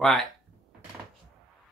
Right.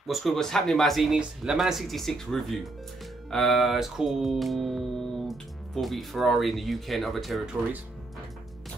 What's good? What's happening, my Zinis? Le Mans 66 review. Uh, it's called Ford v Ferrari in the UK and other territories.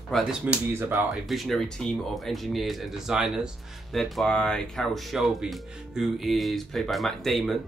Right, this movie is about a visionary team of engineers and designers led by Carroll Shelby, who is played by Matt Damon,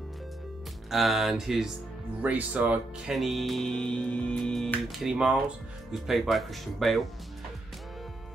and his racer Kenny Kenny Miles, who's played by Christian Bale.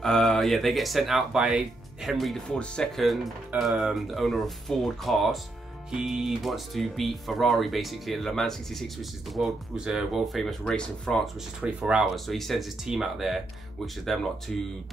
Uh, yeah, they get sent out by Henry Ford II, um, the owner of Ford Cars. He wants to beat Ferrari basically in Le Mans 66, which is the world was a world famous race in France, which is 24 hours. So he sends his team out there, which is them not to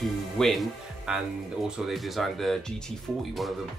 to win. And also they designed the GT40, one of the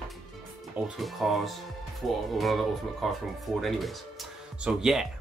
ultimate cars, for one of the ultimate cars from Ford, anyways. So yeah,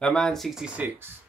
Le Mans 66.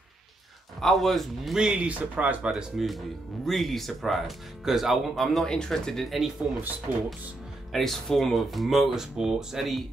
I was really surprised by this movie, really surprised, because I'm not interested in any form of sports, any form of motorsports, any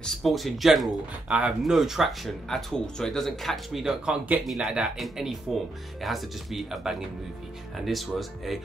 sports in general. I have no traction at all, so it doesn't catch me, don't, can't get me like that in any form. It has to just be a banging movie, and this was a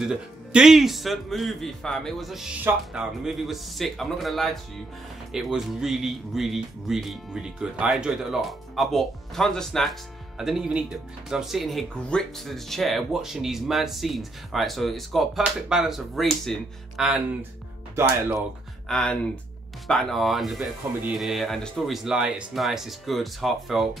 decent movie, fam. It was a shutdown. The movie was sick. I'm not gonna lie to you. It was really, really, really, really good. I enjoyed it a lot. I bought tons of snacks. I didn't even eat them because I'm sitting here gripped to the chair watching these mad scenes. All right, so it's got a perfect balance of racing and dialogue and banter and a bit of comedy in here and the story's light, it's nice, it's good, it's heartfelt.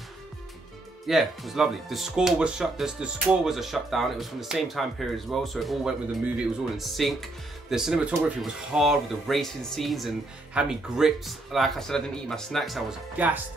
Yeah, it was lovely. The score was shut. The, the score was a shutdown. It was from the same time period as well, so it all went with the movie. It was all in sync. The cinematography was hard with the racing scenes and had me gripped. Like I said, I didn't eat my snacks. I was gassed.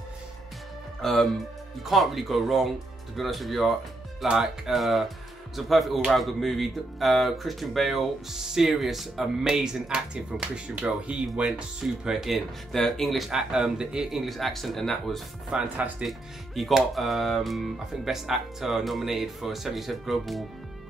Um, you can't really go wrong, to be honest with you. Like, uh, it's a perfect all-round good movie. Uh, Christian Bale, serious, amazing acting from Christian Bale. He went super in. The English, um, the English accent and that was fantastic. He got, um, I think, Best Actor nominated for 77 Global,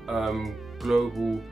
um, Global,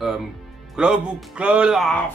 um, Global, Global.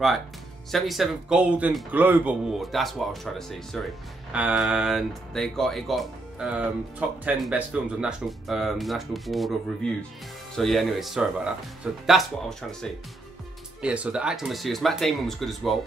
Right. 77th Golden Globe Award. That's what I was trying to say. Sorry. And they got it got um, top 10 best films of National um, National Board of Reviews. So yeah. Anyway, sorry about that. So that's what I was trying to say. Yeah. So the acting was serious. Matt Damon was good as well.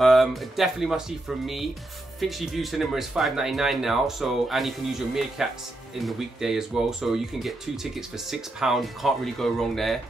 Um, definitely must see from me. Finchley Vue Cinema is 5.99 now. So and you can use your meerkats in the weekday as well. So you can get two tickets for six pound. Can't really go wrong there.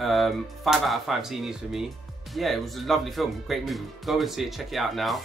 Um, five out of five Zinis for me yeah, it was a lovely film, great movie. Go and see it, check it out now.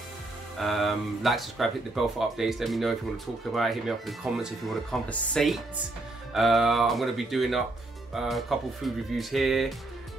Um, like, subscribe, hit the bell for updates. Let me know if you want to talk about it. Hit me up in the comments if you want to conversate. Uh, I'm going to be doing up a couple food reviews here.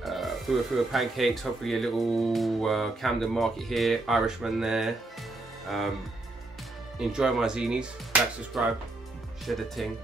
Uh, Fuwa Fuwa pancakes, hopefully a little uh, Camden market here, Irishman there. Um, enjoy my zines, like, subscribe, share the ting.